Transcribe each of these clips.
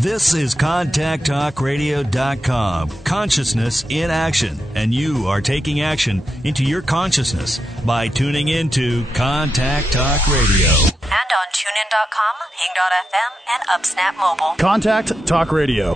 This is ContactTalkRadio.com. Consciousness in action. And you are taking action into your consciousness by tuning into Contact Talk Radio. And on TuneIn.com, Hing.fm, and UpSnap Mobile. Contact Talk Radio.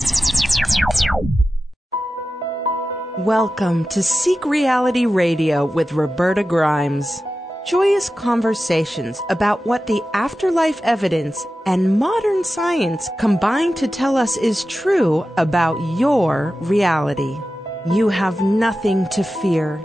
Welcome to Seek Reality Radio with Roberta Grimes. Joyous conversations about what the afterlife evidence and modern science combine to tell us is true about your reality. You have nothing to fear.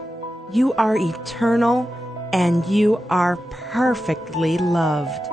You are eternal and you are perfectly loved.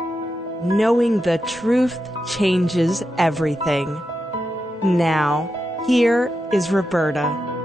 Knowing the truth changes everything. Now, here is Roberta.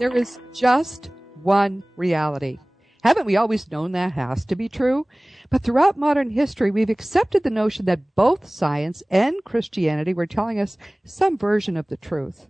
There is just one reality. Haven't we always known that has to be true? But throughout modern history, we've accepted the notion that both science and Christianity were telling us some version of the truth.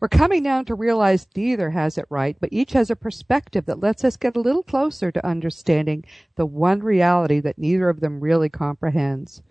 We're coming down to realize neither has it right, but each has a perspective that lets us get a little closer to understanding the one reality that neither of them really comprehends.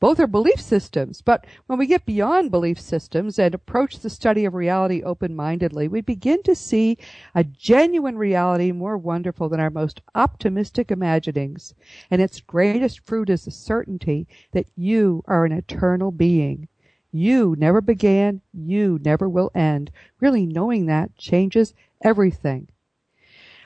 Both are belief systems, but when we get beyond belief systems and approach the study of reality open-mindedly, we begin to see a genuine reality more wonderful than our most optimistic imaginings. And its greatest fruit is the certainty that you are an eternal being. You never began, you never will end. Really knowing that changes everything.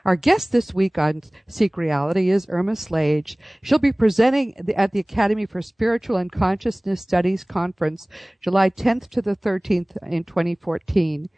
Our guest this week on Seek Reality is Irma Slage. She'll be presenting at the Academy for Spiritual and Consciousness Studies Conference July 10th to the 13th in 2014.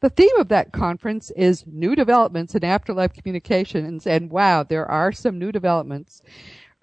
The theme of that conference is new developments in afterlife communications, and wow, there are some new developments.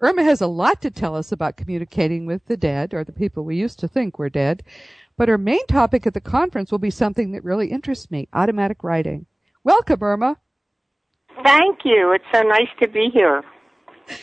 Irma has a lot to tell us about communicating with the dead, or the people we used to think were dead, but her main topic at the conference will be something that really interests me automatic writing. Welcome, Irma. Thank you. It's so nice to be here.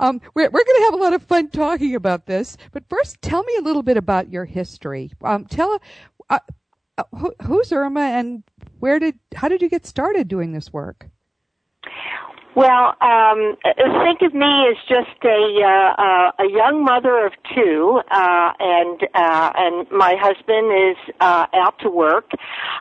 Um, we're we're going to have a lot of fun talking about this, but first, tell me a little bit about your history. Um, tell uh, uh, who, who's Irma and where did how did you get started doing this work? Well, um, think of me as just a uh, uh, a young mother of two, uh, and uh, and my husband is uh, out to work,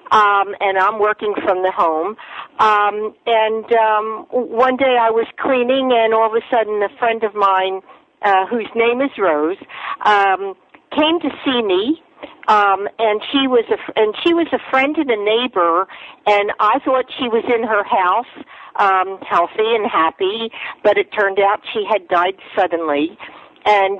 um, and I'm working from the home. Um, and um, one day I was cleaning, and all of a sudden, a friend of mine, uh, whose name is Rose, um, came to see me um and she was a and she was a friend and a neighbor and I thought she was in her house um healthy and happy but it turned out she had died suddenly and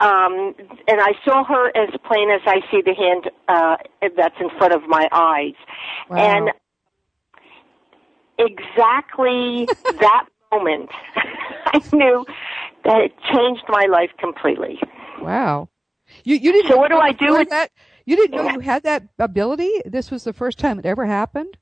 um and I saw her as plain as I see the hand uh that's in front of my eyes Wow. and exactly that moment I knew that it changed my life completely Wow. You you didn't So what do I do with- that? You didn't know you had that ability? This was the first time it ever happened?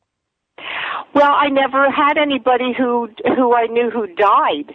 Well, I never had anybody who who I knew who died.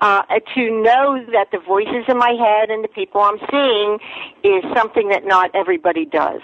Uh, to know that the voices in my head and the people I'm seeing is something that not everybody does.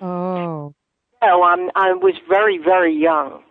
Oh. So I'm I was very very young.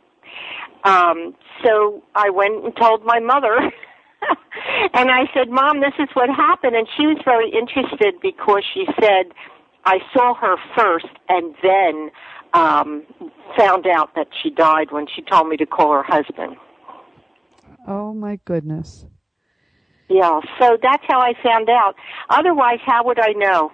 Um, so I went and told my mother. and I said, "Mom, this is what happened." And she was very interested because she said, "I saw her first and then um found out that she died when she told me to call her husband." Oh my goodness. Yeah, so that's how I found out. Otherwise, how would I know?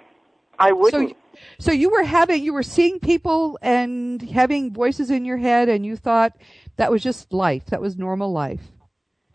I wouldn't. So so you were having you were seeing people and having voices in your head and you thought that was just life. That was normal life.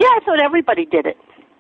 yeah, I thought everybody did it.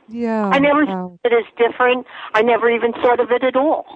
Yeah. I never wow. thought it as different. I never even thought of it at all.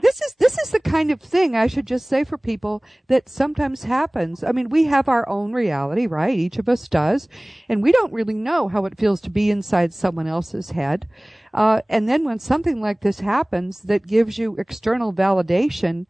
This is this is the kind of thing I should just say for people that sometimes happens. I mean, we have our own reality, right? Each of us does, and we don't really know how it feels to be inside someone else's head. Uh, and then when something like this happens, that gives you external validation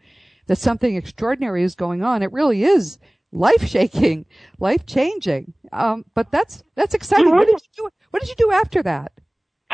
that something extraordinary is going on. It really is life shaking, life changing. Um, but that's that's exciting. What did you do? What did you do after that?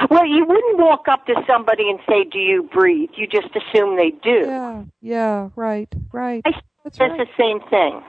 Well, you wouldn't walk up to somebody and say, "Do you breathe?" You just assume they do. Yeah, yeah, right, right. I That's it's right. the same thing.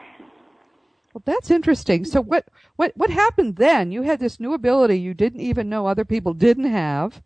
Well, that's interesting. So what what what happened then? You had this new ability you didn't even know other people didn't have.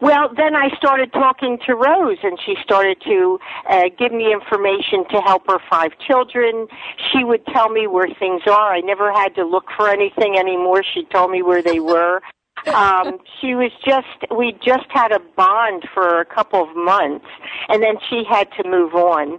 Well, then I started talking to Rose, and she started to uh, give me information to help her five children. She would tell me where things are. I never had to look for anything anymore. She told me where they were. Um, she was just, we just had a bond for a couple of months, and then she had to move on.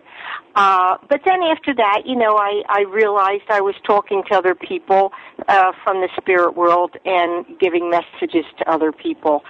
Uh, but then after that, you know, I, I realized I was talking to other people uh, from the spirit world and giving messages to other people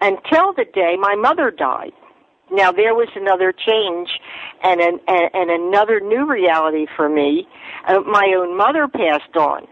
until the day my mother died. Now there was another change and an, and, and another new reality for me. Uh, my own mother passed on,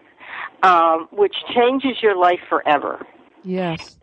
um, which changes your life forever. Yes.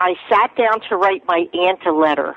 I sat down to write my aunt a letter.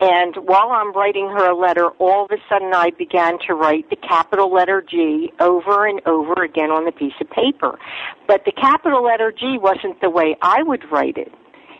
And while I'm writing her a letter, all of a sudden I began to write the capital letter G over and over again on the piece of paper. But the capital letter G wasn't the way I would write it.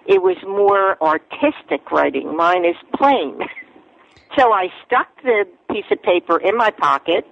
It was more artistic writing. Mine is plain. So I stuck the piece of paper in my pocket,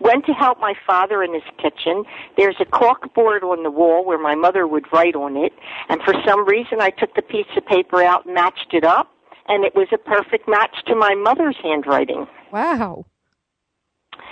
went to help my father in his kitchen. There's a cork board on the wall where my mother would write on it, and for some reason I took the piece of paper out, matched it up, and it was a perfect match to my mother's handwriting. Wow.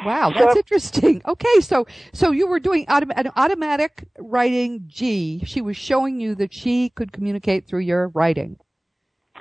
Wow, that's so, interesting. Okay, so so you were doing autom- an automatic writing G. She was showing you that she could communicate through your writing.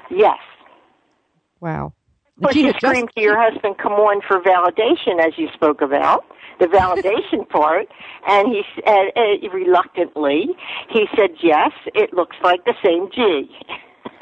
Yes. Wow. Well, she screamed to your husband, "Come on for validation," as you spoke about the validation part, and he uh, uh, reluctantly he said, "Yes, it looks like the same G."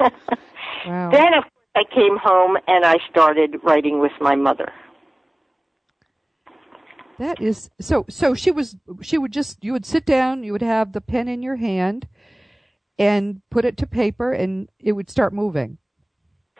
wow. Then, of course, I came home and I started writing with my mother. That is so. So she was. She would just. You would sit down. You would have the pen in your hand, and put it to paper, and it would start moving.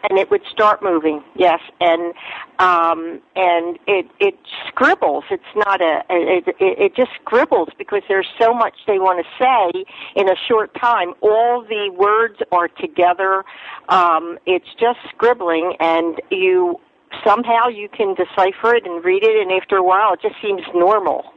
And it would start moving, yes, and um, and it it scribbles. It's not a it, it it just scribbles because there's so much they want to say in a short time. All the words are together. Um, it's just scribbling, and you somehow you can decipher it and read it, and after a while, it just seems normal.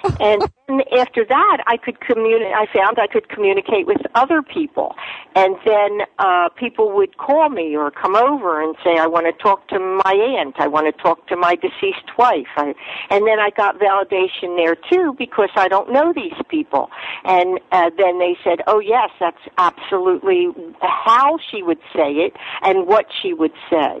And then after that, I could communicate. I found I could communicate with other people, and then uh, people would call me or come over and say, "I want to talk to my aunt. I want to talk to my deceased wife." I, and then I got validation there too because I don't know these people. And uh, then they said, "Oh yes, that's absolutely how she would say it and what she would say."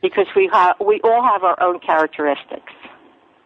Because we have, we all have our own characteristics.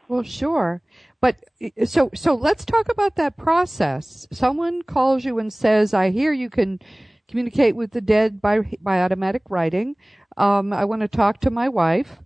Well, sure. But so so let's talk about that process. Someone calls you and says, "I hear you can communicate with the dead by by automatic writing. Um, I want to talk to my wife.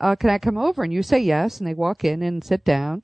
Uh, can I come over?" And you say yes, and they walk in and sit down,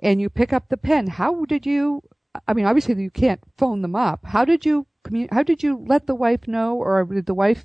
and you pick up the pen. How did you? I mean, obviously you can't phone them up. How did you How did you let the wife know, or did the wife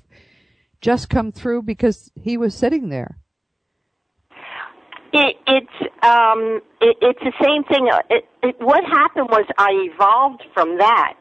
just come through because he was sitting there? It, it's um, it, it's the same thing. It, it, what happened was I evolved from that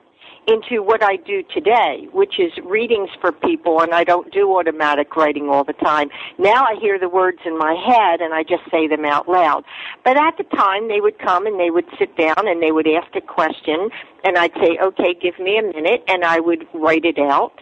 into what I do today, which is readings for people, and I don't do automatic writing all the time. Now I hear the words in my head and I just say them out loud. But at the time, they would come and they would sit down and they would ask a question, and I'd say, okay, give me a minute, and I would write it out.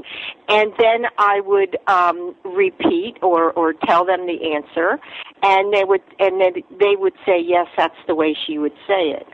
And then I would um, repeat or, or tell them the answer, and they would, and then they would say, yes, that's the way she would say it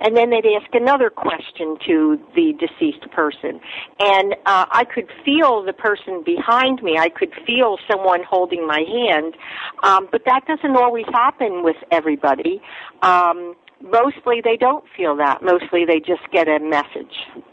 and then they'd ask another question to the deceased person. And uh, I could feel the person behind me. I could feel someone holding my hand, um, but that doesn't always happen with everybody. Um, mostly they don't feel that. Mostly they just get a message.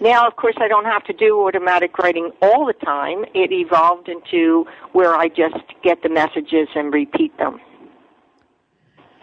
Now, of course, I don't have to do automatic writing all the time. It evolved into where I just get the messages and repeat them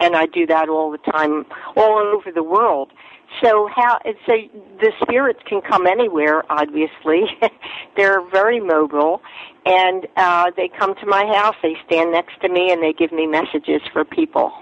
and I do that all the time, all over the world. So how so the spirits can come anywhere. Obviously, they're very mobile, and uh, they come to my house. They stand next to me, and they give me messages for people.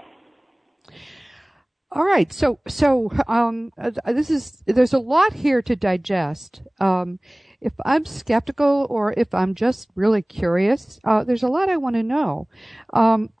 All right, so so um, uh, this is there's a lot here to digest. Um, if I'm skeptical or if I'm just really curious, uh, there's a lot I want to know. Um,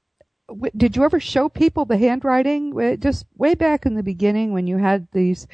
did you ever show people the handwriting? Just way back in the beginning when you had these,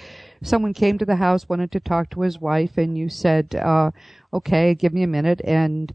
someone came to the house, wanted to talk to his wife, and you said, uh, okay, give me a minute, and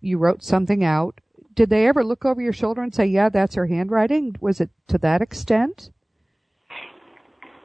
you wrote something out. Did they ever look over your shoulder and say, yeah, that's her handwriting? Was it to that extent?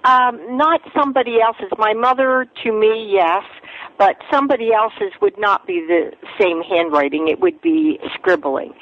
Um, not somebody else's. My mother, to me, yes, but somebody else's would not be the same handwriting. It would be scribbling.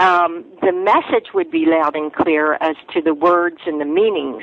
Um, the message would be loud and clear as to the words and the meanings,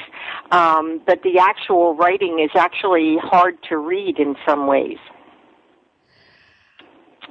um, but the actual writing is actually hard to read in some ways.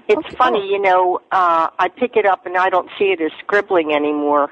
It's Okay. funny, you know, uh, I pick it up and I don't see it as scribbling anymore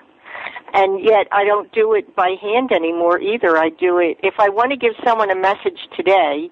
and yet I don't do it by hand anymore either. I do it if I want to give someone a message today.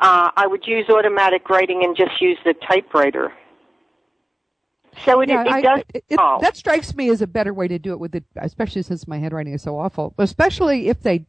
Uh, I would use automatic writing and just use the typewriter. So it, it, I- does. it- it- that strikes me as a better way to do it with it, especially since my handwriting is so awful. Especially if they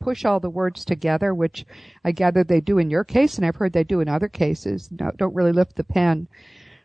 push all the words together, which I gather they do in your case, and I've heard they do in other cases. No, don't really lift the pen.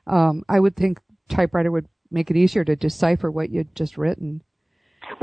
Um, I would think typewriter would make it easier to decipher what you'd just written.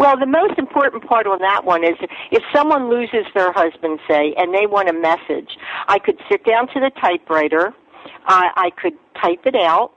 Well, the most important part on that one is if someone loses their husband, say, and they want a message, I could sit down to the typewriter, I, I could type it out,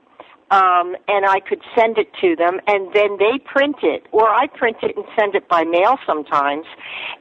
um, and I could send it to them, and then they print it, or I print it and send it by mail sometimes,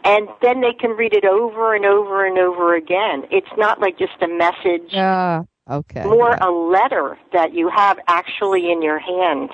and then they can read it over and over and over again. It's not like just a message, Yeah. Okay. more yeah. a letter that you have actually in your hand.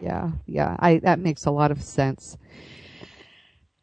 Yeah, yeah, I that makes a lot of sense.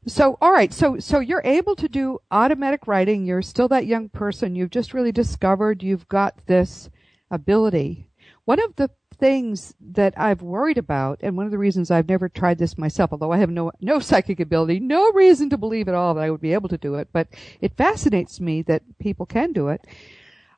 So, all right, so so you're able to do automatic writing. You're still that young person. You've just really discovered you've got this ability. One of the things that I've worried about, and one of the reasons I've never tried this myself, although I have no no psychic ability, no reason to believe at all that I would be able to do it, but it fascinates me that people can do it.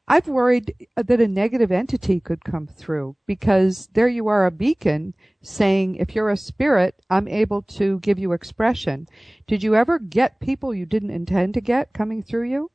I've worried that a negative entity could come through because there you are, a beacon saying, if you're a spirit, I'm able to give you expression. Did you ever get people you didn't intend to get coming through you?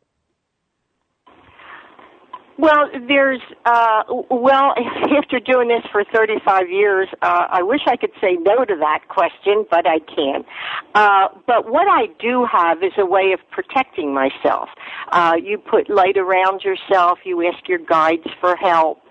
Well, there's uh well, after doing this for 35 years, uh I wish I could say no to that question, but I can't. Uh but what I do have is a way of protecting myself. Uh you put light around yourself, you ask your guides for help.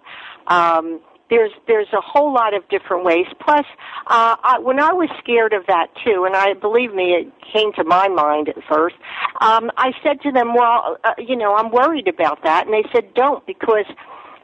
Um there's there's a whole lot of different ways. Plus, uh, I, when I was scared of that too, and I believe me, it came to my mind at first. Um, I said to them, "Well, uh, you know, I'm worried about that," and they said, "Don't," because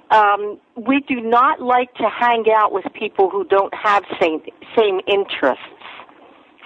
um, we do not like to hang out with people who don't have same same interests.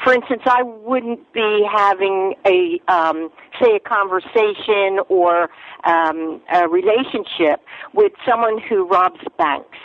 For instance, I wouldn't be having a um, say a conversation or um, a relationship with someone who robs banks.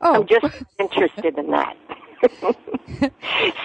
Oh, I'm just interested in that.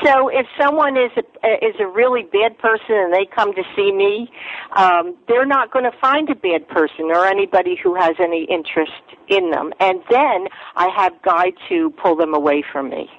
so if someone is a, is a really bad person and they come to see me, um, they're not going to find a bad person or anybody who has any interest in them. And then I have guides who pull them away from me.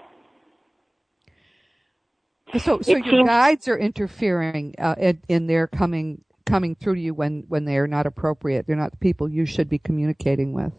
So so it your seems- guides are interfering uh, in, in their coming coming through to you when when they are not appropriate. They're not the people you should be communicating with.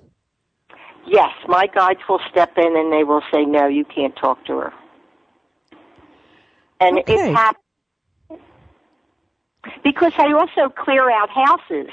Yes, my guides will step in and they will say, "No, you can't talk to her." And Okay. it's happened because I also clear out houses.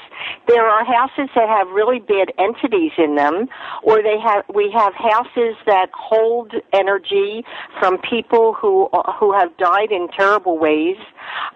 There are houses that have really bad entities in them, or they have we have houses that hold energy from people who who have died in terrible ways,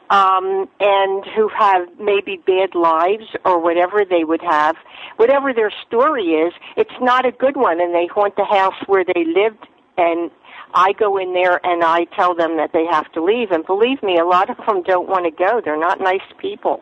um, and who have maybe bad lives or whatever they would have, whatever their story is. It's not a good one, and they haunt the house where they lived and I go in there and I tell them that they have to leave. And believe me, a lot of them don't want to go. They're not nice people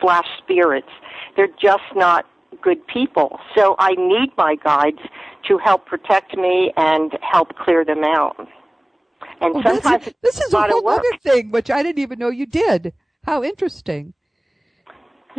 slash spirits. They're just not good people. So I need my guides to help protect me and help clear them out. And Oh, sometimes this is a a whole other thing, which I didn't even know you did. How interesting.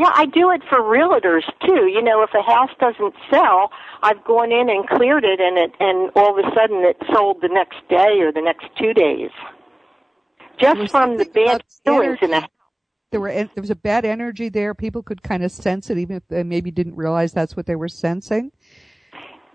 Yeah, I do it for realtors too. You know, if a house doesn't sell, I've gone in and cleared it, and it and all of a sudden it sold the next day or the next two days, just from the bad feelings in the energy. There were there was a bad energy there. People could kind of sense it, even if they maybe didn't realize that's what they were sensing.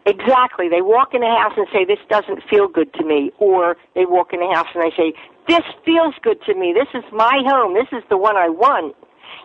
Exactly. They walk in the house and say, this doesn't feel good to me. Or they walk in the house and they say, this feels good to me. This is my home. This is the one I want.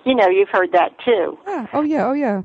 You know, you've heard that too. Yeah. Oh yeah. Oh yeah.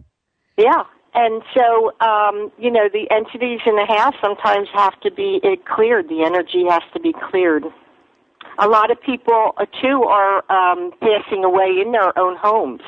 Yeah. And so, um, you know, the entities in the house sometimes have to be it cleared. The energy has to be cleared. A lot of people, uh, too, are um, passing away in their own homes.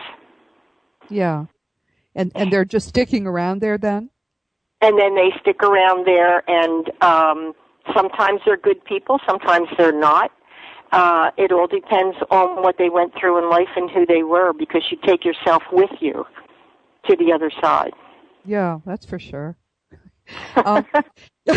Yeah. And and they're just sticking around there then? And then they stick around there, and um, sometimes they're good people, sometimes they're not. Uh, it all depends on what they went through in life and who they were because you take yourself with you to the other side. Yeah, that's for sure. um, all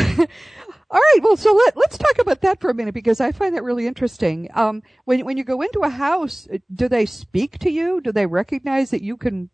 right, well, so let, let's talk about that for a minute because I find that really interesting. Um, when when you go into a house, uh, do they speak to you? Do they recognize that you can,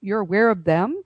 you're aware of them?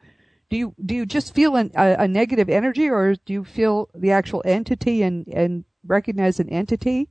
Do you do you just feel an, a, a negative energy, or do you feel the actual entity and and recognize an entity?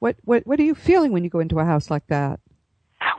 What what what are you feeling when you go into a house like that?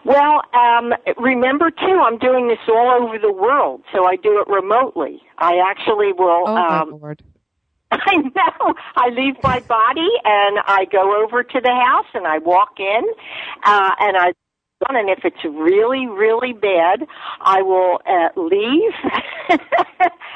Well, um, remember too, I'm doing this all over the world, so I do it remotely. I actually will. Oh um, my lord! I know. I leave my body and I go over to the house and I walk in, uh, and I. And if it's really, really bad, I will uh, leave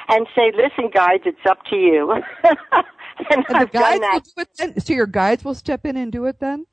and say, "Listen, guys, it's up to you." and, I've guides done that. will do it then. So your guides will step in and do it then.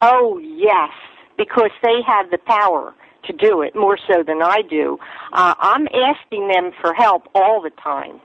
Oh, yes, because they have the power to do it more so than I do. Uh, I'm asking them for help all the time.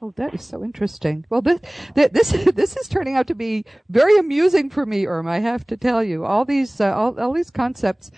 Oh, that is so interesting. Well, this this this is turning out to be very amusing for me, Irma. I have to tell you, all these uh, all all these concepts.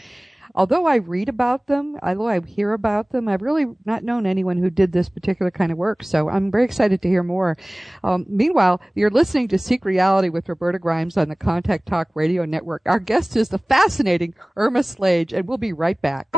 Although I read about them, although I hear about them, I've really not known anyone who did this particular kind of work. So I'm very excited to hear more. Um, meanwhile, you're listening to Seek Reality with Roberta Grimes on the Contact Talk Radio Network. Our guest is the fascinating Irma Slage, and we'll be right back.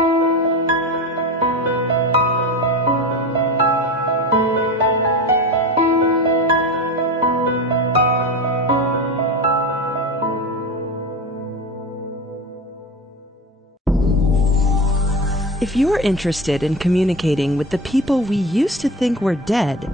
If you're interested in communicating with the people we used to think were dead,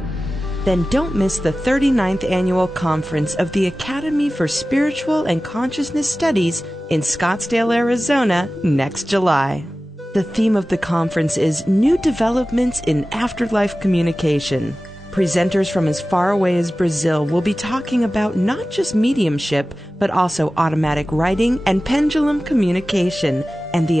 then don't miss the 39th annual conference of the Academy for Spiritual and Consciousness Studies in Scottsdale, Arizona next July. The theme of the conference is New Developments in Afterlife Communication. Presenters from as far away as Brazil will be talking about not just mediumship, but also automatic writing and pendulum communication and the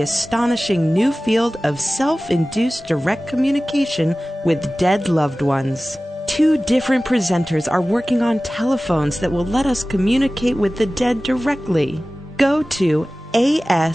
astonishing new field of self induced direct communication with dead loved ones. Two different presenters are working on telephones that will let us communicate with the dead directly. Go to ascsi.org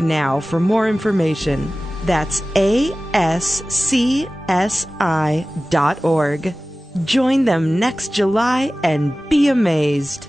now for more information. That's ASCSI dot org. Join them next July and be amazed.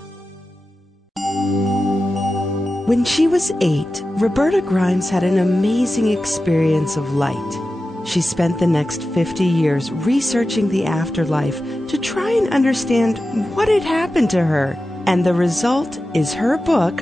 When she was eight, Roberta Grimes had an amazing experience of light. She spent the next 50 years researching the afterlife to try and understand what had happened to her. And the result is her book,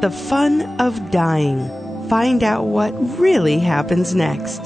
The Fun of Dying. Find out what really happens next.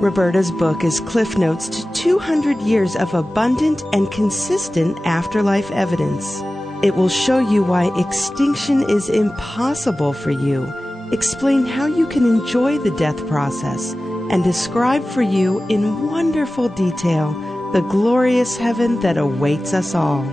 Roberta's book is Cliff Notes to 200 years of abundant and consistent afterlife evidence. It will show you why extinction is impossible for you, explain how you can enjoy the death process, and describe for you in wonderful detail the glorious heaven that awaits us all.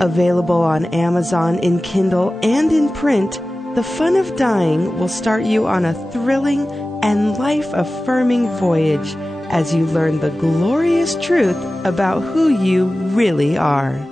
Available on Amazon in Kindle and in print, The Fun of Dying will start you on a thrilling and life affirming voyage as you learn the glorious truth about who you really are.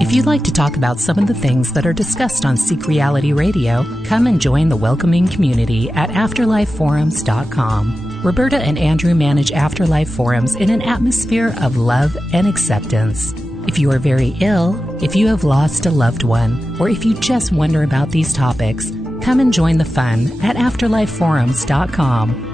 If you'd like to talk about some of the things that are discussed on Seek Reality Radio, come and join the welcoming community at AfterlifeForums.com. Roberta and Andrew manage Afterlife Forums in an atmosphere of love and acceptance. If you are very ill, if you have lost a loved one, or if you just wonder about these topics, come and join the fun at AfterlifeForums.com.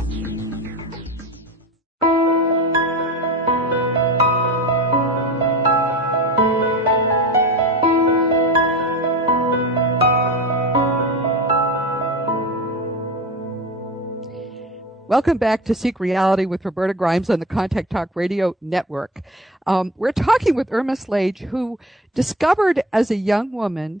Welcome back to Seek Reality with Roberta Grimes on the Contact Talk Radio Network. Um, we're talking with Irma Slage, who discovered as a young woman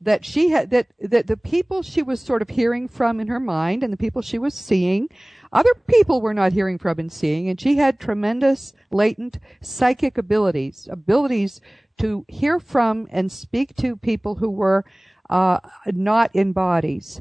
that she had that that the people she was sort of hearing from in her mind and the people she was seeing, other people were not hearing from and seeing, and she had tremendous latent psychic abilities, abilities to hear from and speak to people who were uh, not in bodies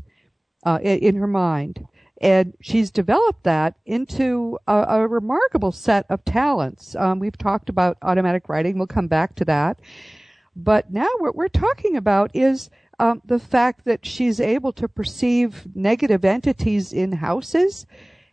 uh, in, in her mind. And she's developed that into a, a remarkable set of talents. Um, we've talked about automatic writing. We'll come back to that. But now what we're talking about is um, the fact that she's able to perceive negative entities in houses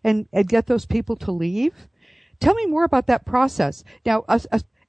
and, and get those people to leave. Tell me more about that process. Now,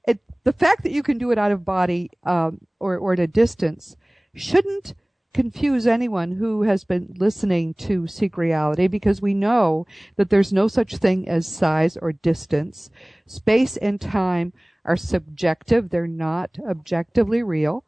it, the fact that you can do it out of body um, or, or at a distance shouldn't confuse anyone who has been listening to Seek Reality because we know that there's no such thing as size or distance. Space and time are subjective. They're not objectively real.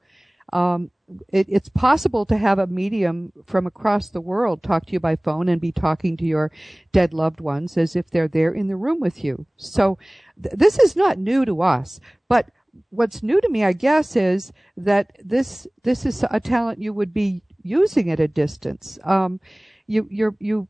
Um, it, it's possible to have a medium from across the world talk to you by phone and be talking to your dead loved ones as if they're there in the room with you. So th- this is not new to us, but what's new to me, I guess, is that this this is a talent you would be using at a distance. Um, you you you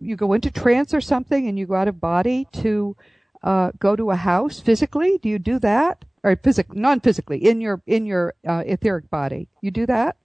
you go into trance or something, and you go out of body to uh, go to a house physically. Do you do that, or physic non-physically in your in your uh, etheric body? You do that.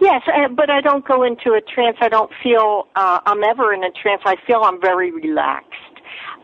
Yes, uh, but I don't go into a trance. I don't feel uh, I'm ever in a trance. I feel I'm very relaxed.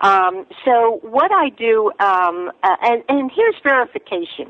Um, so what I do, um, uh, and, and here's verification.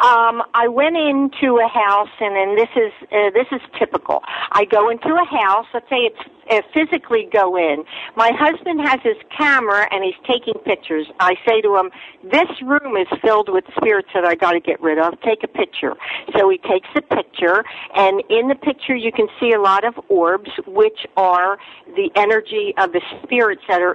Um, I went into a house, and, and this is uh, this is typical. I go into a house. Let's say it's uh, physically go in. My husband has his camera and he's taking pictures. I say to him, "This room is filled with spirits that I got to get rid of. Take a picture." So he takes the picture, and in the picture you can see a lot of orbs, which are the energy of the spirits that are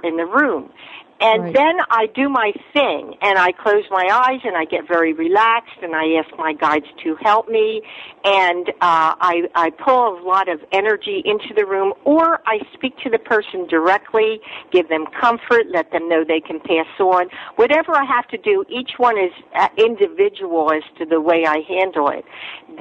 in the room. And right. then I do my thing and I close my eyes and I get very relaxed and I ask my guides to help me and uh, I, I pull a lot of energy into the room or I speak to the person directly, give them comfort, let them know they can pass on. Whatever I have to do, each one is uh, individual as to the way I handle it.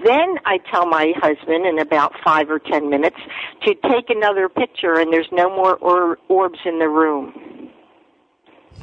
Then I tell my husband in about five or ten minutes to take another picture and there's no more or- orbs in the room.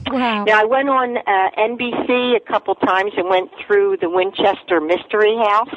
Wow. Now I went on uh, NBC a couple times and went through the Winchester Mystery House.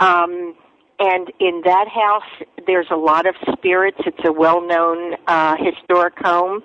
Um, and in that house, there's a lot of spirits. It's a well-known uh, historic home,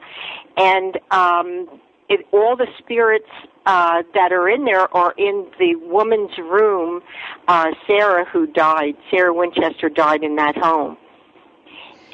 and um, it, all the spirits uh, that are in there are in the woman's room. Uh, Sarah, who died, Sarah Winchester died in that home,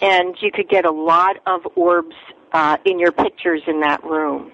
and you could get a lot of orbs uh, in your pictures in that room.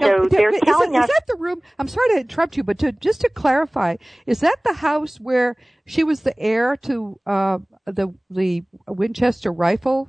So they're is telling it, us. Is that the room? I'm sorry to interrupt you, but to just to clarify, is that the house where she was the heir to uh, the the Winchester rifle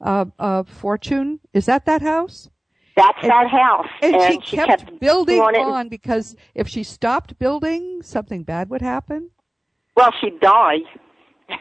uh, uh, fortune? Is that that house? That's and, that house. And, and she, she, kept, kept building on, on because if she stopped building, something bad would happen. Well, she'd die.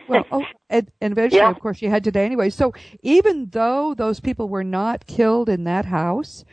well, oh, and, and eventually, yeah. of course, she had to die anyway. So even though those people were not killed in that house,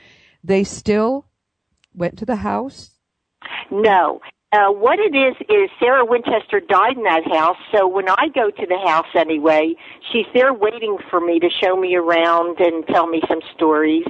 they still went to the house? No. Uh, what it is is Sarah Winchester died in that house, so when I go to the house anyway, she's there waiting for me to show me around and tell me some stories.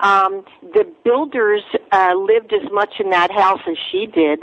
Um, the builders uh, lived as much in that house as she did.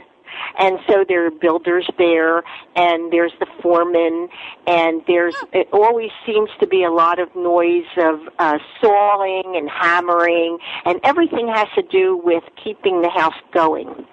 And so there are builders there, and there's the foreman, and there's it always seems to be a lot of noise of uh, sawing and hammering, and everything has to do with keeping the house going.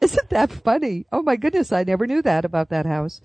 Isn't that funny? Oh my goodness, I never knew that about that house.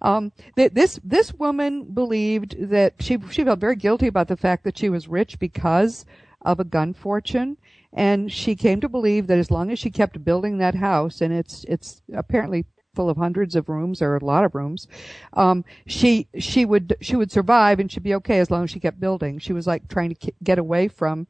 Um, th- this this woman believed that she she felt very guilty about the fact that she was rich because of a gun fortune, and she came to believe that as long as she kept building that house, and it's it's apparently full of hundreds of rooms or a lot of rooms, um, she she would she would survive and she'd be okay as long as she kept building. She was like trying to get away from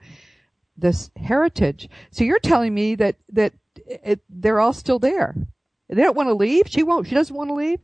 this heritage. So you're telling me that that it, they're all still there. They don't want to leave. She won't. She doesn't want to leave.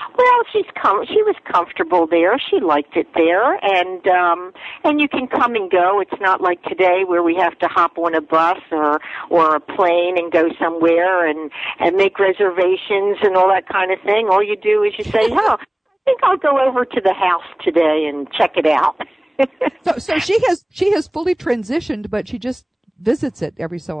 Well, she's com- she was comfortable there. She liked it there, and um, and you can come and go. It's not like today where we have to hop on a bus or or a plane and go somewhere and and make reservations and all that kind of thing. All you do is you say, "Oh, I think I'll go over to the house today and check it out." so, so she has she has fully transitioned, but she just visits it every so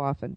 often.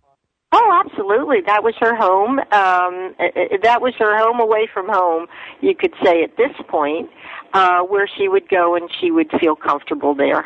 Oh, absolutely. That was her home. Um, that was her home away from home, you could say at this point, uh, where she would go and she would feel comfortable there.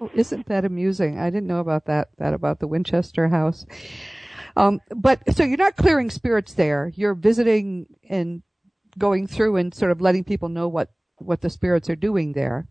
Oh, isn't that amusing? I didn't know about that, that about the Winchester house. Um, but so you're not clearing spirits there. You're visiting and going through and sort of letting people know what, what the spirits are doing there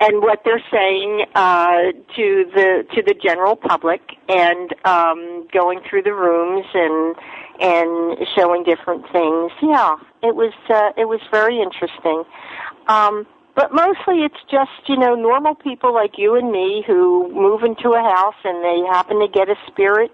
and what they're saying uh, to the to the general public, and um, going through the rooms and and showing different things. Yeah, it was uh, it was very interesting. Um, but mostly it's just, you know, normal people like you and me who move into a house and they happen to get a spirit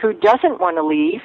who doesn't want to leave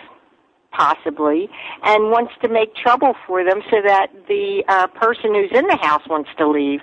possibly, and wants to make trouble for them so that the uh, person who's in the house wants to leave,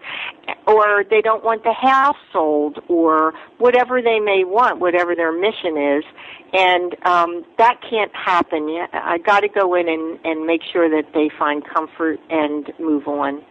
or they don't want the house sold, or whatever they may want, whatever their mission is, and um, that can't happen. I got to go in and, and make sure that they find comfort and move on.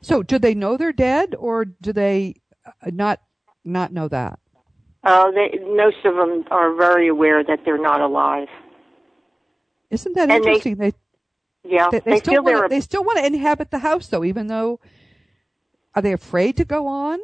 So, do they know they're dead, or do they uh, not not know that? Uh, they, most of them are very aware that they're not alive. Isn't that and interesting? They, they yeah, they, they, they still want to, they still want to inhabit the house though, even though are they afraid to go on?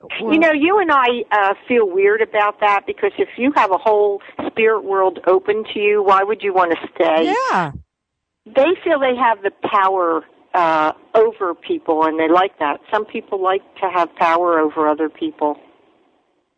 Or? You know, you and I uh, feel weird about that because if you have a whole spirit world open to you, why would you want to stay? Yeah. They feel they have the power uh, over people, and they like that. Some people like to have power over other people.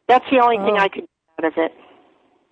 That's the only oh. thing I could get out of it.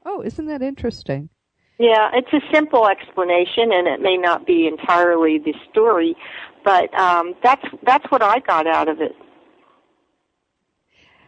Oh, isn't that interesting? Yeah, it's a simple explanation, and it may not be entirely the story, but um, that's that's what I got out of it.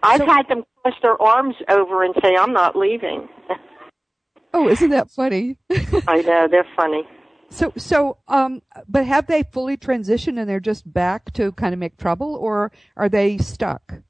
I've so, had them cross their arms over and say, "I'm not leaving." oh, isn't that funny? I know they're funny. So, so, um, but have they fully transitioned and they're just back to kind of make trouble, or are they stuck?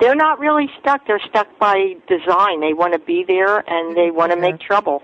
They're not really stuck. They're stuck by design. They want to be there and they want to make trouble.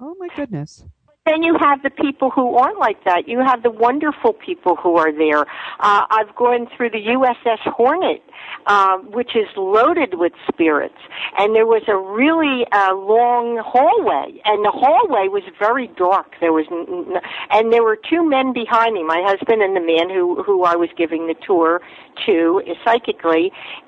Oh my goodness then you have the people who aren't like that. You have the wonderful people who are there. Uh, I've gone through the USS Hornet, uh, which is loaded with spirits, and there was a really uh, long hallway, and the hallway was very dark. There was, n- and there were two men behind me, my husband and the man who who I was giving the tour to psychically,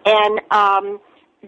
and. um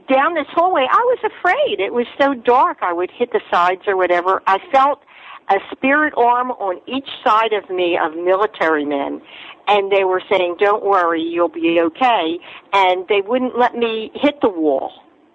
down this hallway, I was afraid. It was so dark. I would hit the sides or whatever. I felt a spirit arm on each side of me of military men and they were saying, "Don't worry, you'll be okay." And they wouldn't let me hit the wall.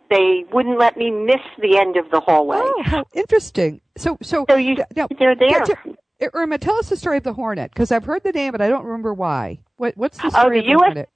They wouldn't let me miss the end of the hallway. Oh, how interesting! So, so, so you, now, they're there. Yeah, eh, Irma, tell us the story of the Hornet because I've heard the name, but I don't remember why. What, what's the oh, story oh, the of the US, Hornet?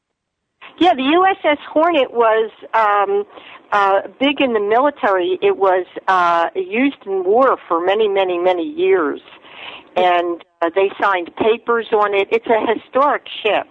Yeah, the USS Hornet was um, uh, big in the military. It was uh, used in war for many, many, many years, and uh, they signed papers on it. It's a historic ship.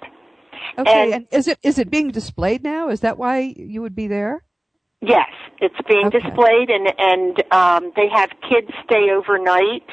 Okay, and, and is it is it being displayed now? Is that why you would be there? Yes, it's being Okay. displayed, and and um, they have kids stay overnight.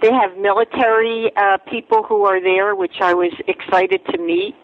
They have military uh, people who are there, which I was excited to meet.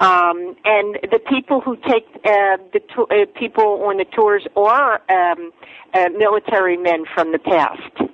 Um, and the people who take uh, the to- uh, people on the tours are um, uh, military men from the past.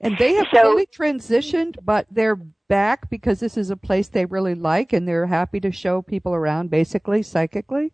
And they have So- fully transitioned, but they're back because this is a place they really like, and they're happy to show people around, basically psychically.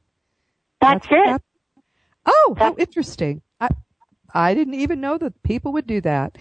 That's, what it. Oh, how interesting! I I didn't even know that people would do that.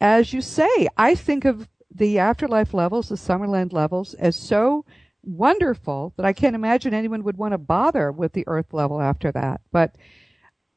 As you say, I think of the afterlife levels, the Summerland levels, as so wonderful that I can't imagine anyone would want to bother with the Earth level after that. But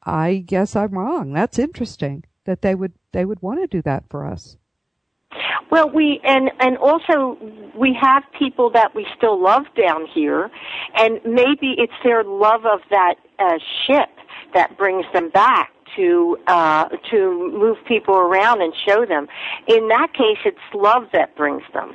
I guess I'm wrong. That's interesting that they would they would want to do that for us. Well, we and and also we have people that we still love down here, and maybe it's their love of that uh, ship that brings them back to uh, to move people around and show them. In that case, it's love that brings them.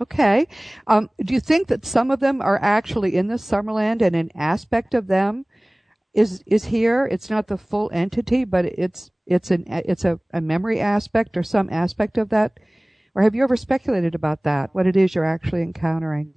Okay. Um, do you think that some of them are actually in the Summerland and an aspect of them is is here? It's not the full entity, but it's it's an it's a, a memory aspect or some aspect of that. Or have you ever speculated about that? What it is you're actually encountering?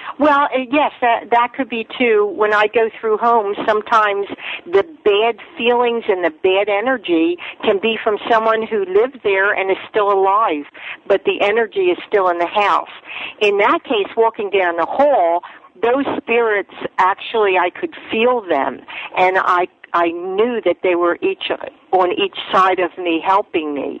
Well, yes, that that could be too. When I go through homes, sometimes the bad feelings and the bad energy can be from someone who lived there and is still alive, but the energy is still in the house. In that case, walking down the hall, those spirits actually I could feel them, and I I knew that they were each on each side of me helping me.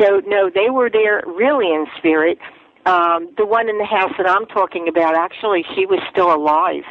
So no, they were there really in spirit um, the one in the house that I'm talking about, actually, she was still alive,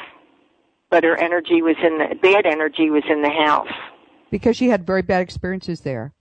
but her energy was in the bad energy was in the house because she had very bad experiences there.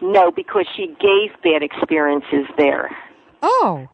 No, because she gave bad experiences there. Oh,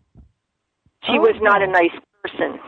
she oh. was not a nice person.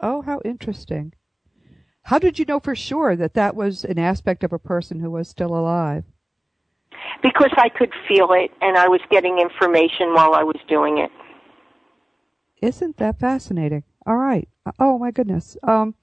Oh, how interesting. How did you know for sure that that was an aspect of a person who was still alive? Because I could feel it and I was getting information while I was doing it. Isn't that fascinating? All right. Oh my goodness. Um,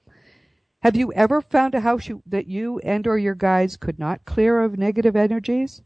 have you ever found a house you, that you and or your guides could not clear of negative energies?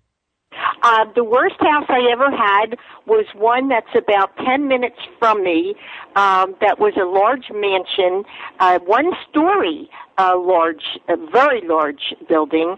Uh, the worst house I ever had was one that's about 10 minutes from me. Um, that was a large mansion, uh, one story, uh, large, a very large building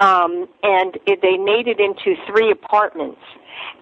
um, and it, they made it into three apartments.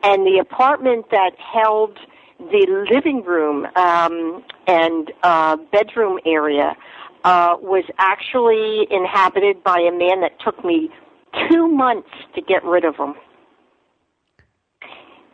And the apartment that held the living room um, and uh, bedroom area uh, was actually inhabited by a man that took me two months to get rid of him.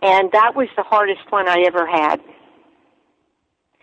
And that was the hardest one I ever had.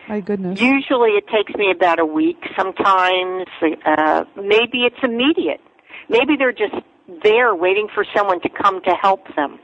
My goodness. Usually it takes me about a week. Sometimes, uh, maybe it's immediate. Maybe they're just there waiting for someone to come to help them.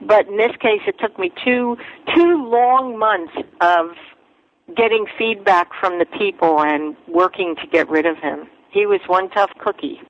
But in this case, it took me two two long months of getting feedback from the people and working to get rid of him. He was one tough cookie.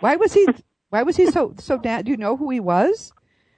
Why was he? Why was he so so? Da- do you know who he was?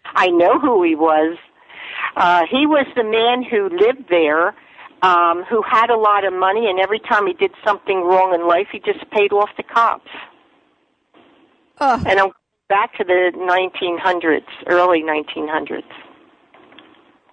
I know who he was. Uh, he was the man who lived there, um, who had a lot of money, and every time he did something wrong in life, he just paid off the cops. And I'm back to the 1900s, early 1900s.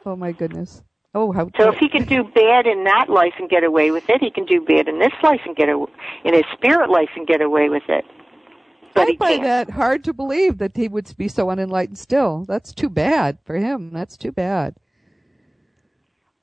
Oh my goodness. Oh, how. So if he can do bad in that life and get away with it, he can do bad in this life and get away, in his spirit life and get away with it. But I find that hard to believe that he would be so unenlightened still. That's too bad for him. That's too bad.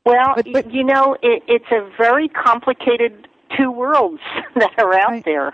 Well, but, but, you know, it, it's a very complicated two worlds that are out I, there.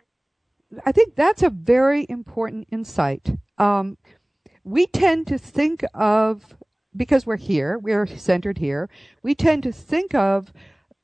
I think that's a very important insight. Um, we tend to think of, because we're here, we're centered here, we tend to think of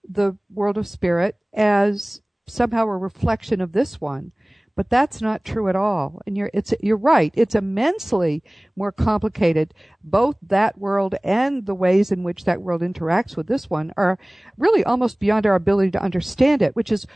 the world of spirit as somehow a reflection of this one. But that's not true at all. And you're, it's, you're right. It's immensely more complicated. Both that world and the ways in which that world interacts with this one are really almost beyond our ability to understand it, which is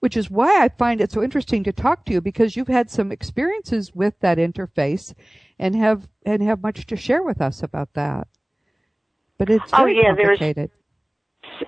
which is why I find it so interesting to talk to you because you've had some experiences with that interface and have and have much to share with us about that. But it's oh, very yeah, complicated.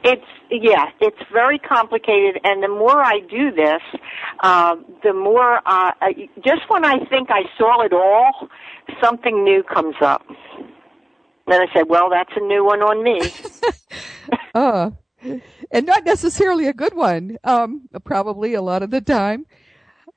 It's yeah, it's very complicated, and the more I do this, uh, the more uh, I, just when I think I saw it all, something new comes up. Then I said, "Well, that's a new one on me." oh, and not necessarily a good one. Um, probably a lot of the time.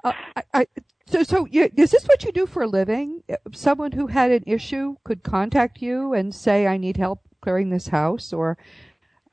Uh, I, I, so, so you, is this what you do for a living? Someone who had an issue could contact you and say, "I need help clearing this house," or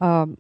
um,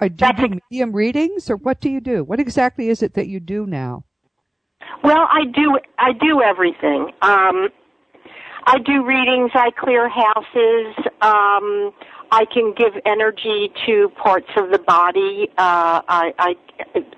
are do you do medium readings, or what do you do? What exactly is it that you do now? Well, I do. I do everything. Um, I do readings. I clear houses. Um, I can give energy to parts of the body. Uh, I, I,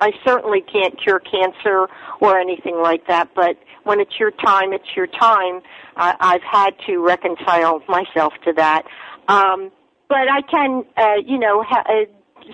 I certainly can't cure cancer or anything like that, but when it's your time, it's your time. Uh, I've had to reconcile myself to that. Um, but I can, uh, you know, ha- uh,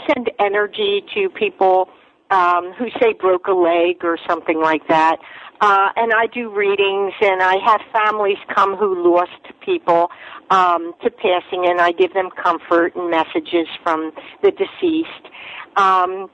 send energy to people um, who say broke a leg or something like that. Uh, and I do readings, and I have families come who lost people um, to passing, and I give them comfort and messages from the deceased. Um,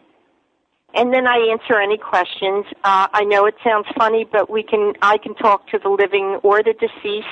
and then I answer any questions. Uh, I know it sounds funny, but we can I can talk to the living or the deceased.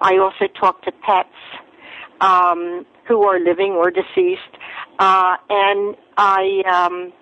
I also talk to pets um, who are living or deceased, uh, and I um,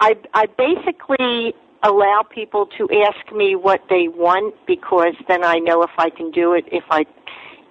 I I basically allow people to ask me what they want because then I know if I can do it if I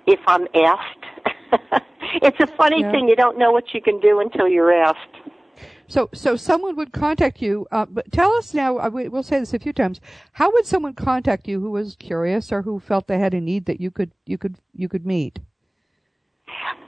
if I'm asked. it's a funny Yeah. thing; you don't know what you can do until you're asked. So, so someone would contact you. Uh, but tell us now. Uh, we, we'll say this a few times. How would someone contact you who was curious or who felt they had a need that you could you could you could meet?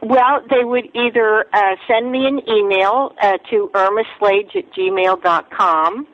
Well, they would either uh, send me an email uh, to irmaslage at gmail dot com.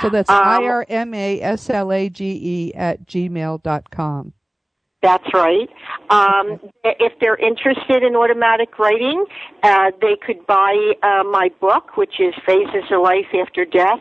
So that's Um, I R M A S L A G E at gmail dot com. That's right. Um, if they're interested in automatic writing, uh, they could buy uh, my book, which is Phases of Life After Death,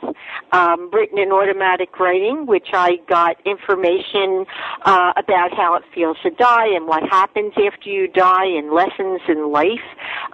um, written in automatic writing, which I got information uh, about how it feels to die and what happens after you die and lessons in life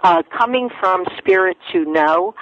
uh, coming from spirits who know.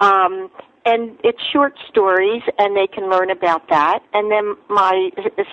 Um, and it's short stories, and they can learn about that. And then my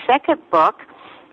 second book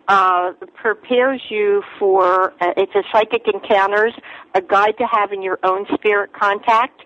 uh, prepares you for uh, it's a psychic encounters, a guide to having your own spirit contact,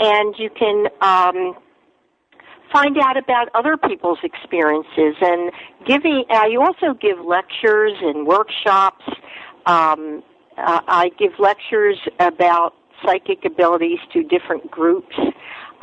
and you can um, find out about other people's experiences and giving. I also give lectures and workshops. Um, uh, I give lectures about psychic abilities to different groups.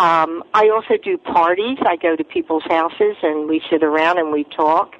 Um, I also do parties. I go to people's houses and we sit around and we talk.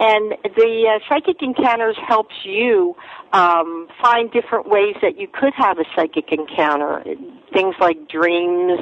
And the uh, psychic encounters helps you um, find different ways that you could have a psychic encounter. Things like dreams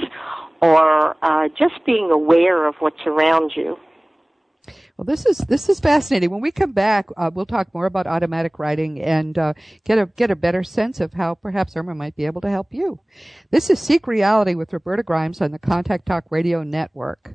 or uh, just being aware of what's around you. Well, this is this is fascinating. When we come back, uh, we'll talk more about automatic writing and uh, get a get a better sense of how perhaps Irma might be able to help you. This is Seek Reality with Roberta Grimes on the Contact Talk Radio Network.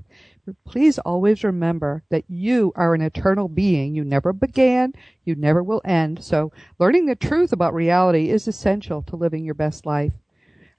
Please always remember that you are an eternal being. You never began, you never will end. So, learning the truth about reality is essential to living your best life.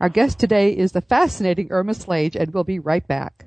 Our guest today is the fascinating Irma Slage, and we'll be right back.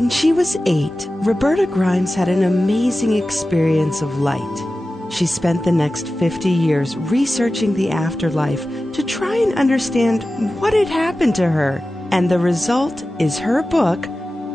When she was eight, Roberta Grimes had an amazing experience of light. She spent the next 50 years researching the afterlife to try and understand what had happened to her. And the result is her book,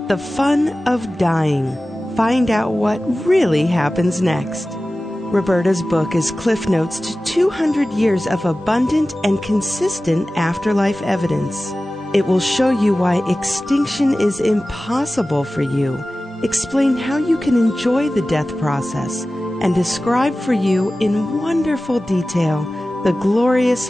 The Fun of Dying. Find out what really happens next. Roberta's book is Cliff Notes to 200 years of abundant and consistent afterlife evidence. It will show you why extinction is impossible for you, explain how you can enjoy the death process, and describe for you in wonderful detail the glorious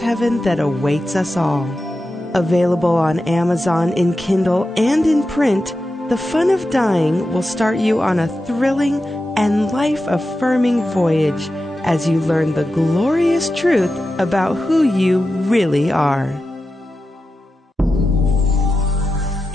heaven that awaits us all. Available on Amazon in Kindle and in print, The Fun of Dying will start you on a thrilling and life affirming voyage as you learn the glorious truth about who you really are.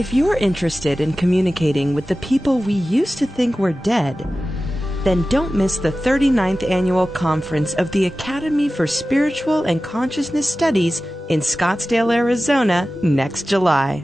If you're interested in communicating with the people we used to think were dead, then don't miss the 39th annual conference of the Academy for Spiritual and Consciousness Studies in Scottsdale, Arizona next July.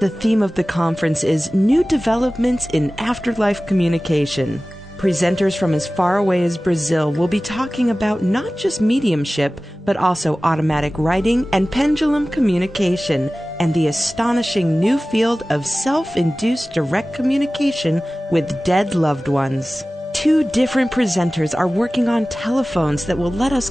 The theme of the conference is New Developments in Afterlife Communication. Presenters from as far away as Brazil will be talking about not just mediumship, but also automatic writing and pendulum communication, and the astonishing new field of self induced direct communication with dead loved ones. Two different presenters are working on telephones that will let us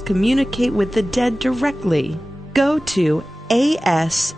communicate with the dead directly. Go to ascsi.org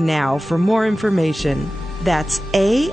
now for more information. That's ascsi.org.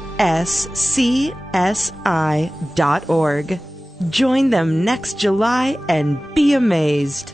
Join them next July and be amazed.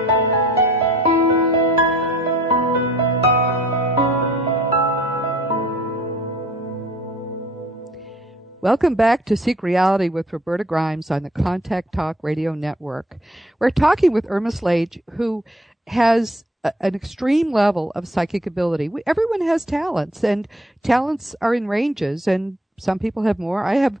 Welcome back to Seek Reality with Roberta Grimes on the Contact Talk Radio Network. We're talking with Irma Slage, who has a, an extreme level of psychic ability. We, everyone has talents, and talents are in ranges, and some people have more. I have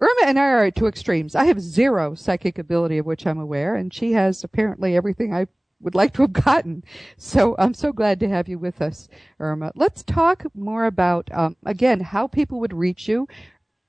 Irma and I are at two extremes. I have zero psychic ability of which I'm aware, and she has apparently everything I would like to have gotten. So I'm so glad to have you with us, Irma. Let's talk more about, um, again, how people would reach you.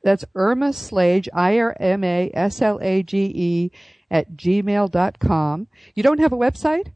That's Irma Slage, I-R-M-A-S-L-A-G-E at gmail.com. You don't have a website?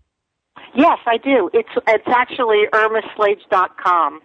Yes, I do. It's it's actually irmaslage.com.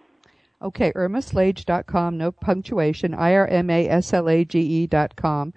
Okay, irmaslage.com, no punctuation, I-R-M-A-S-L-A-G-E dot com.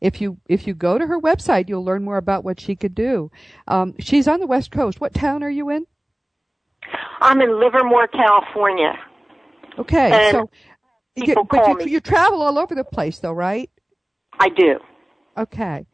If you, if you go to her website, you'll learn more about what she could do. Um, she's on the West Coast. What town are you in? I'm in Livermore, California. Okay, And so people but call you, me. you travel all over the place though, right? I do. Okay.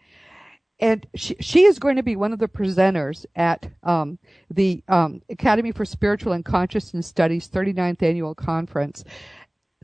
And she, she is going to be one of the presenters at um, the um, Academy for Spiritual and Consciousness Studies 39th Annual Conference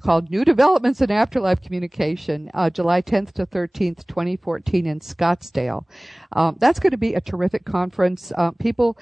called New Developments in Afterlife Communication, uh, July 10th to 13th, 2014 in Scottsdale. Um, that's going to be a terrific conference. Uh, people,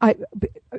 I,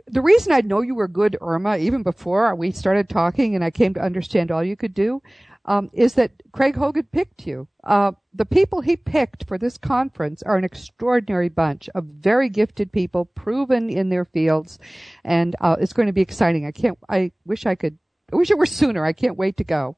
the reason I know you were good, Irma, even before we started talking and I came to understand all you could do, um, is that Craig Hogan picked you. Uh, the people he picked for this conference are an extraordinary bunch of very gifted people, proven in their fields, and uh, it's going to be exciting. I can't. I wish I could. I wish it were sooner. I can't wait to go.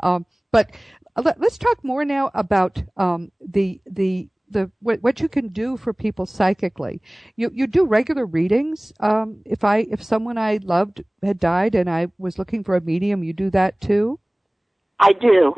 Um, but let, us talk more now about um, the the the what, what you can do for people psychically. You you do regular readings. Um, if I if someone I loved had died and I was looking for a medium, you do that too. I do.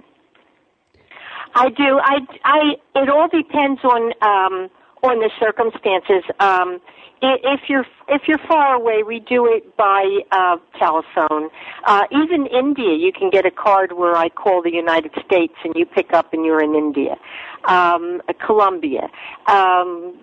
I do. I, I, it all depends on, um, on the circumstances. Um, if you're, if you're far away, we do it by, uh, telephone. Uh, even India, you can get a card where I call the United States and you pick up and you're in India. Um, Colombia. Um,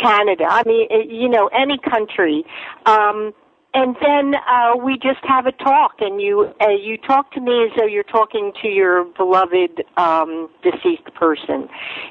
Canada. I mean, you know, any country. Um, and then uh, we just have a talk, and you uh, you talk to me as though you're talking to your beloved um, deceased person,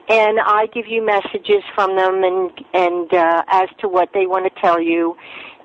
and I give you messages from them, and and uh, as to what they want to tell you,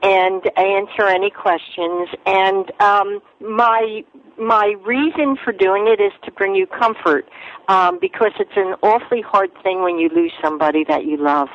and answer any questions. And um, my my reason for doing it is to bring you comfort, um, because it's an awfully hard thing when you lose somebody that you love.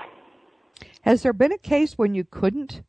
Has there been a case when you couldn't?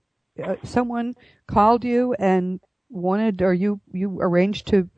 Uh, someone called you and wanted, or you you arranged to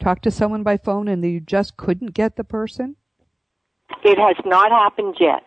talk to someone by phone, and you just couldn't get the person. It has not happened yet.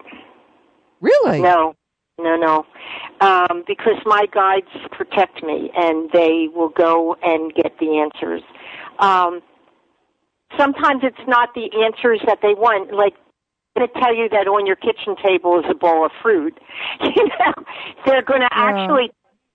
Really? No, no, no. Um, because my guides protect me and they will go and get the answers. Um, sometimes it's not the answers that they want. Like, going to tell you that on your kitchen table is a bowl of fruit. You know, they're going to Yeah. actually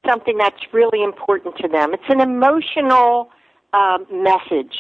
something that's really important to them. It's an emotional um, message.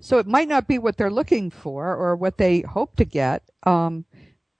So it might not be what they're looking for or what they hope to get. Um,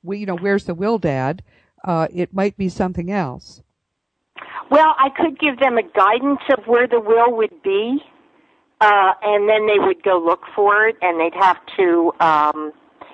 we, you know, where's the will, Dad? Uh, it might be something else. Well, I could give them a guidance of where the will would be, uh, and then they would go look for it, and they'd have to. Um,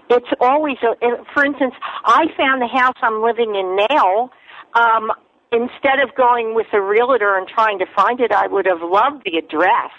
it's always, a, for instance, I found the house I'm living in now. Um, instead of going with a realtor and trying to find it, I would have loved the address.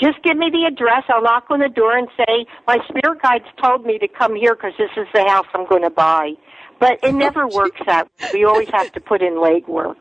Just give me the address. I'll knock on the door and say, my spirit guides told me to come here because this is the house I'm going to buy. But it never works out. We always have to put in legwork.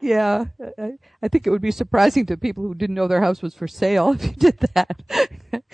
Yeah, I, I think it would be surprising to people who didn't know their house was for sale if you did that.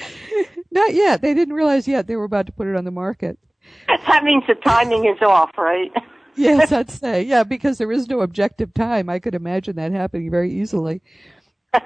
Not yet. They didn't realize yet they were about to put it on the market. That means the timing is off, right? Yes, I'd say. Yeah, because there is no objective time. I could imagine that happening very easily.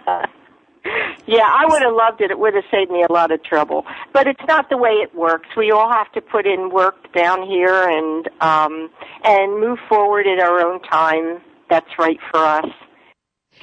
Yeah, I would have loved it. It would have saved me a lot of trouble. But it's not the way it works. We all have to put in work down here and um and move forward at our own time. That's right for us.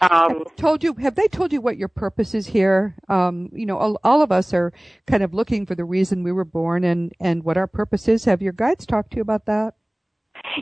Um told you have they told you what your purpose is here um you know all, all of us are kind of looking for the reason we were born and and what our purpose is have your guides talked to you about that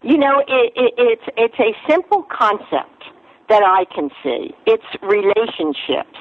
you know, it, it, it's it's a simple concept that I can see. It's relationships.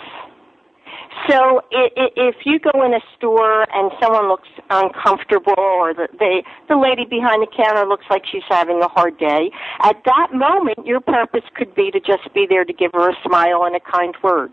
So if you go in a store and someone looks uncomfortable or the, they, the lady behind the counter looks like she's having a hard day, at that moment your purpose could be to just be there to give her a smile and a kind word.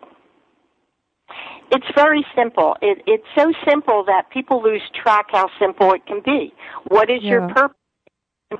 It's very simple. It, it's so simple that people lose track how simple it can be. What is yeah. your purpose?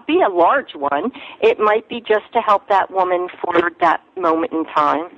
Be a large one. It might be just to help that woman for that moment in time.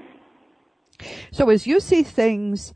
So as you see things,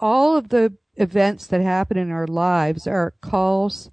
all of the events that happen in our lives are calls,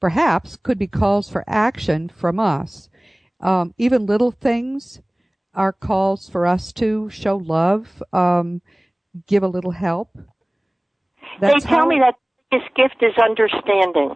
perhaps could be calls for action from us. Um, even little things are calls for us to show love, um, give a little help. That's they tell me that this gift is understanding.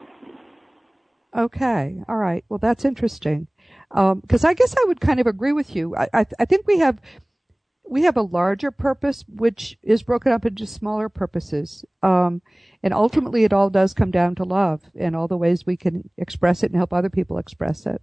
Okay, all right. Well, that's interesting. Because um, I guess I would kind of agree with you. I, I, I think we have we have a larger purpose, which is broken up into smaller purposes. Um, and ultimately, it all does come down to love and all the ways we can express it and help other people express it.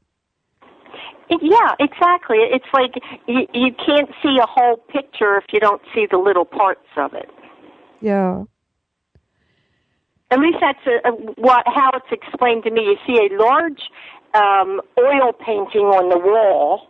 Yeah, exactly. It's like you, you can't see a whole picture if you don't see the little parts of it. Yeah. At least that's a, a, what how it's explained to me. You see a large um, oil painting on the wall,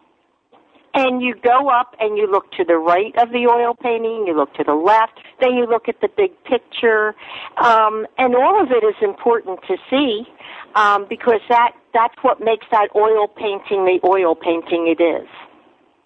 and you go up and you look to the right of the oil painting, you look to the left, then you look at the big picture, um, and all of it is important to see um, because that that's what makes that oil painting the oil painting it is.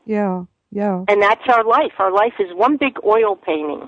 Yeah, yeah. And that's our life. Our life is one big oil painting.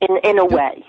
In in a do, way.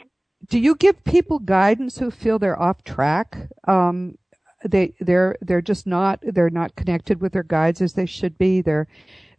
Do you give people guidance who feel they're off track? Um, they they're they're just not they're not connected with their guides as they should be. They're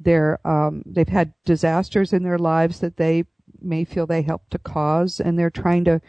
they're um, they've had disasters in their lives that they may feel they helped to cause, and they're trying to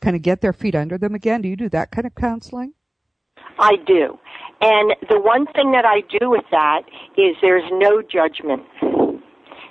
kind of get their feet under them again. Do you do that kind of counseling? I do. And the one thing that I do with that is there's no judgment.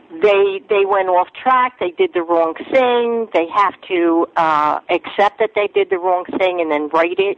They they went off track. They did the wrong thing. They have to uh, accept that they did the wrong thing and then write it.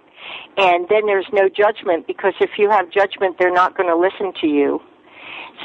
And then there's no judgment because if you have judgment, they're not going to listen to you.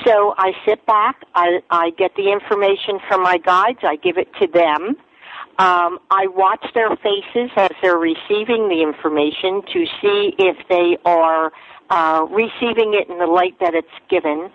So I sit back. I I get the information from my guides. I give it to them um, I watch their faces as they're receiving the information to see if they are uh, receiving it in the light that it's given.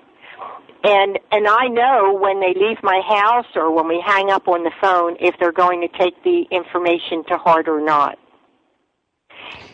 And and I know when they leave my house or when we hang up on the phone if they're going to take the information to heart or not.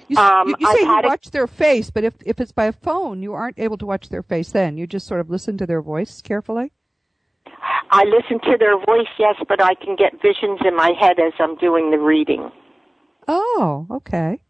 You, um, you, you say you watch a, their face, but if if it's by a phone, you aren't able to watch their face. Then you just sort of listen to their voice carefully. I listen to their voice, yes, but I can get visions in my head as I'm doing the reading. Oh, okay.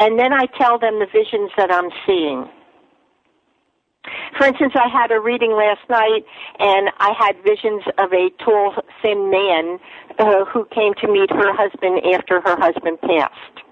And then I tell them the visions that I'm seeing. For instance, I had a reading last night, and I had visions of a tall, thin man uh, who came to meet her husband after her husband passed.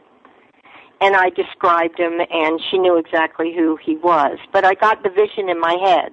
And I described him, and she knew exactly who he was. But I got the vision in my head.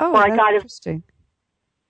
Oh, that's I got interesting.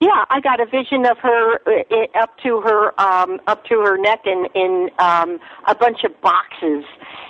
A, yeah, I got a vision of her uh, up to her um, up to her neck in in um, a bunch of boxes,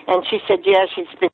and she said, "Yeah, she's been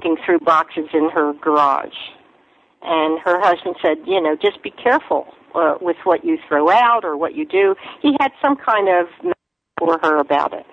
looking through boxes in her garage." And her husband said, "You know, just be careful uh, with what you throw out or what you do." He had some kind of for her about it.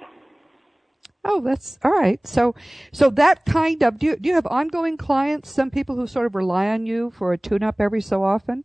Oh, that's all right. So, so that kind of do you, do you have ongoing clients? Some people who sort of rely on you for a tune-up every so often.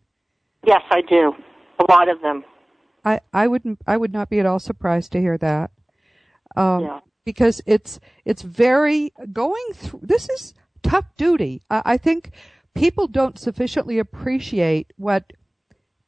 Yes, I do. A lot of them. I I wouldn't I would not be at all surprised to hear that. Um, yeah. Because it's it's very going through. This is tough duty. I, I think people don't sufficiently appreciate what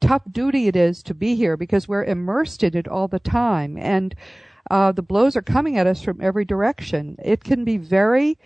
tough duty it is to be here because we're immersed in it all the time and uh, the blows are coming at us from every direction. It can be very,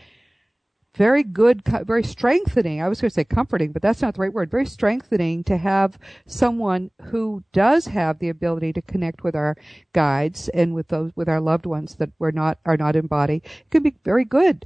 very good, very strengthening. I was going to say comforting, but that's not the right word. Very strengthening to have someone who does have the ability to connect with our guides and with those, with our loved ones that we're not, are not in body. It can be very good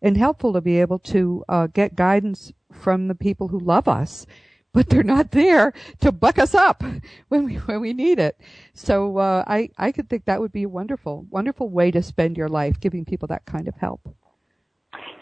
and helpful to be able to uh, get guidance from the people who love us but they're not there to buck us up when we when we need it. So uh, I I could think that would be a wonderful wonderful way to spend your life, giving people that kind of help.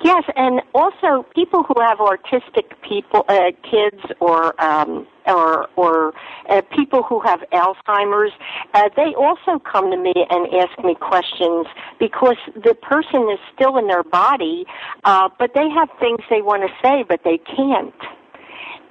Yes, and also people who have autistic people, uh, kids, or um, or or uh, people who have Alzheimer's, uh, they also come to me and ask me questions because the person is still in their body, uh, but they have things they want to say, but they can't.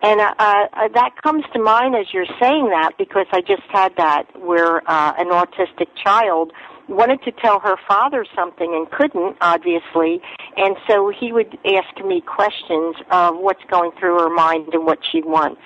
And uh, uh, that comes to mind as you're saying that because I just had that where uh, an autistic child wanted to tell her father something and couldn't, obviously, and so he would ask me questions of what's going through her mind and what she wants.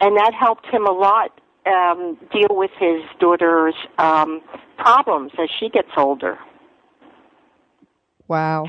And that helped him a lot um, deal with his daughter's um, problems as she gets older. Wow.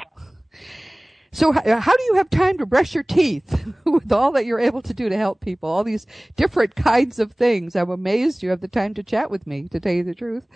So how do you have time to brush your teeth with all that you're able to do to help people? All these different kinds of things. I'm amazed you have the time to chat with me, to tell you the truth.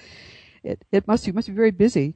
It, it must, you must be very busy.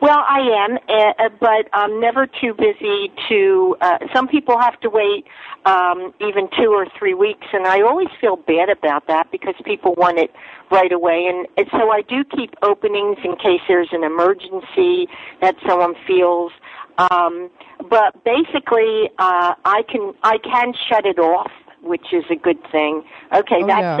Well, I am, uh, but I'm never too busy to. Uh, some people have to wait um, even two or three weeks, and I always feel bad about that because people want it right away. And, and so I do keep openings in case there's an emergency that someone feels. Um, but basically, uh, I can I can shut it off, which is a good thing. Okay, oh, that's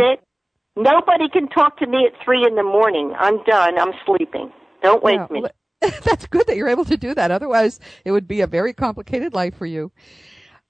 yeah. it. Nobody can talk to me at three in the morning. I'm done. I'm sleeping. Don't wake me. That's good that you're able to do that. Otherwise, it would be a very complicated life for you.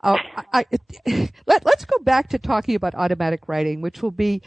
Uh, I, I, let, let's go back to talking about automatic writing, which will be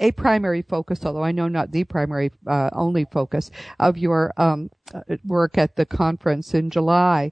a primary focus, although I know not the primary uh, only focus of your um, uh, work at the conference in July.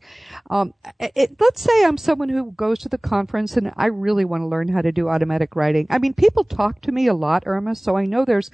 Um, it, let's say I'm someone who goes to the conference and I really want to learn how to do automatic writing. I mean, people talk to me a lot, Irma, so I know there's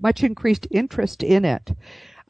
much increased interest in it.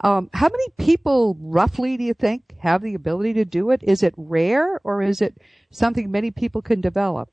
Um, how many people, roughly, do you think have the ability to do it? Is it rare, or is it something many people can develop?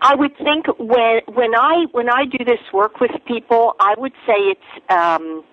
I would think when when I when I do this work with people, I would say it's um,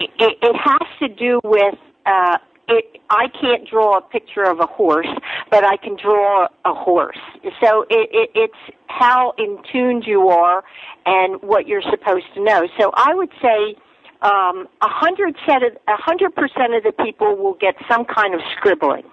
it, it has to do with uh, it, I can't draw a picture of a horse, but I can draw a horse. So it, it, it's how in tuned you are and what you're supposed to know. So I would say a um, a hundred percent of the people will get some kind of scribbling.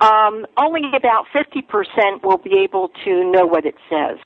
Um, only about 50% will be able to know what it says.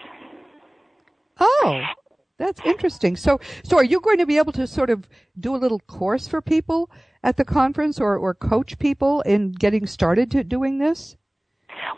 Oh, that's interesting. So, so are you going to be able to sort of do a little course for people at the conference or, or coach people in getting started to doing this?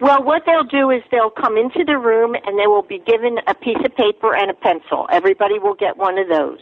Well, what they'll do is they'll come into the room and they will be given a piece of paper and a pencil. Everybody will get one of those.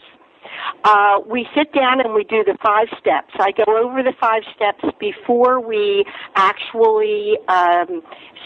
Uh, we sit down and we do the five steps. I go over the five steps before we actually um,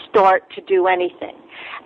start to do anything.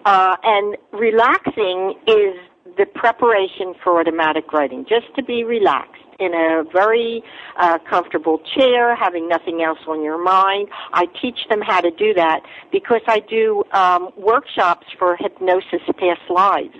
Uh, and relaxing is the preparation for automatic writing, just to be relaxed in a very uh, comfortable chair, having nothing else on your mind. I teach them how to do that because I do um, workshops for hypnosis past lives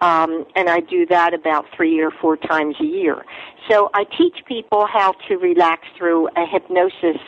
um, and I do that about three or four times a year. So I teach people how to relax through a hypnosis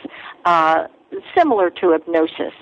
uh, similar to hypnosis.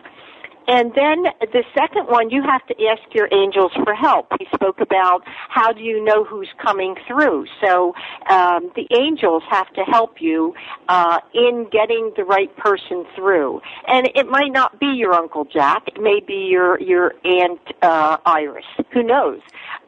And then the second one, you have to ask your angels for help. He spoke about how do you know who's coming through. So um, the angels have to help you uh, in getting the right person through. And it might not be your Uncle Jack. It may be your your Aunt uh, Iris. Who knows?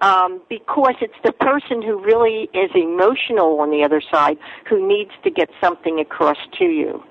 Um, because it's the person who really is emotional on the other side who needs to get something across to you.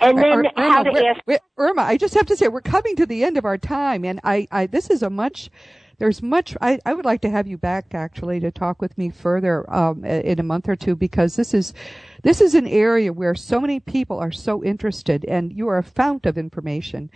And then Irma, how to ask. Irma, I just have to say we're coming to the end of our time, and I, I this is a much. There's much. I, I would like to have you back actually to talk with me further um, in a month or two because this is this is an area where so many people are so interested, and you are a fount of information.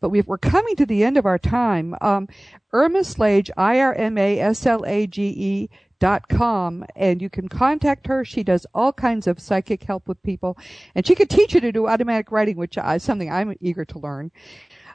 But we are coming to the end of our time. Um, Irma Slage, I R M A S L A G E dot com and you can contact her. She does all kinds of psychic help with people and she could teach you to do automatic writing which is something i'm eager to learn.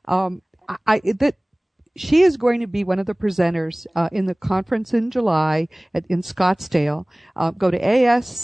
Um, I, that she is going to be one of the presenters uh, in the conference in July at, in Scottsdale. Uh, go to ascsi.org,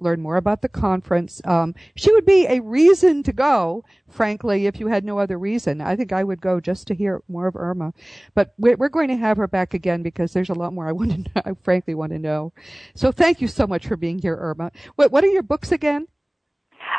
learn more about the conference. Um, she would be a reason to go, frankly, if you had no other reason. I think I would go just to hear more of Irma. But we're, we're going to have her back again because there's a lot more I want to know, I frankly want to know. So thank you so much for being here, Irma. What, what are your books again?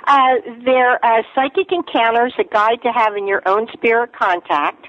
Uh, they're uh, Psychic Encounters, a guide to having your own spirit contact,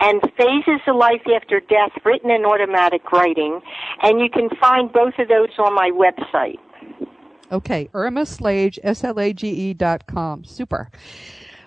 and Phases of Life After Death, written in automatic writing. And you can find both of those on my website. Okay, Irma Slage, S-L-A-G-E dot com. Super.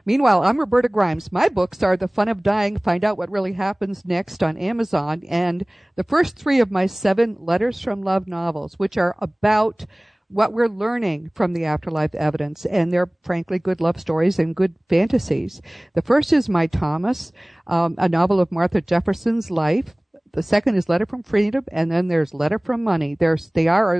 Meanwhile, I'm Roberta Grimes. My books are The Fun of Dying, Find Out What Really Happens Next on Amazon, and the first three of my seven Letters from Love novels, which are about what we're learning from the afterlife evidence, and they're frankly good love stories and good fantasies. The first is My Thomas, um, a novel of Martha Jefferson's life. The second is Letter from Freedom, and then there's Letter from Money. There's, they are, or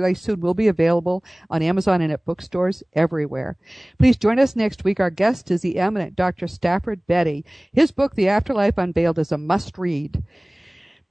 they soon will be available on Amazon and at bookstores everywhere. Please join us next week. Our guest is the eminent Dr. Stafford Betty. His book, The Afterlife Unveiled, is a must read.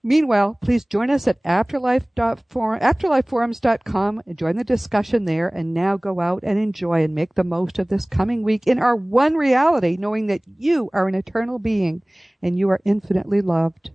Meanwhile, please join us at afterlife.forum, afterlifeforums.com and join the discussion there and now go out and enjoy and make the most of this coming week in our one reality, knowing that you are an eternal being and you are infinitely loved.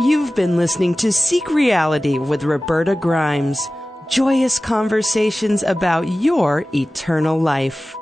You've been listening to Seek Reality with Roberta Grimes. Joyous conversations about your eternal life.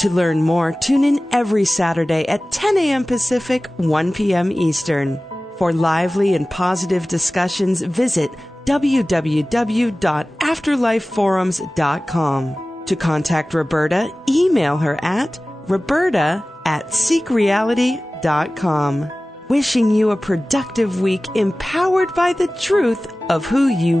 To learn more, tune in every Saturday at 10 a.m. Pacific, 1 p.m. Eastern. For lively and positive discussions, visit www.afterlifeforums.com. To contact Roberta, email her at roberta at seekreality.com. Wishing you a productive week empowered by the truth of who you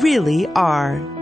really are.